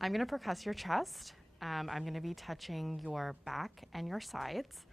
I'm going to percuss your chest. Um, I'm going to be touching your back and your sides.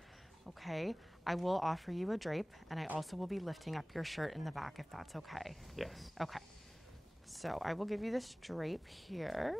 Okay. I will offer you a drape and I also will be lifting up your shirt in the back if that's okay. Yes. Okay. So I will give you this drape here.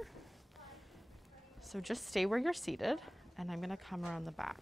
So just stay where you're seated and I'm going to come around the back.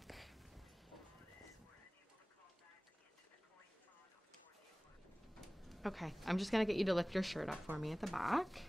Okay, I'm just gonna get you to lift your shirt up for me at the back.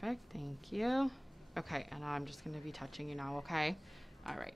Perfect, thank you. Okay, and I'm just gonna be touching you now, okay? All right.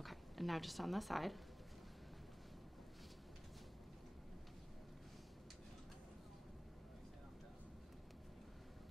Okay, and now just on the side.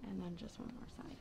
And then just one more side.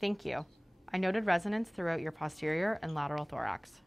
Thank you. I noted resonance throughout your posterior and lateral thorax.